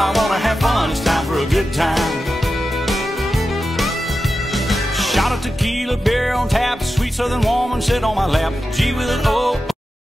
I wanna have fun, it's time for a good time. Shot of tequila, beer on tap, sweet southern woman sit on my lap. G with an O.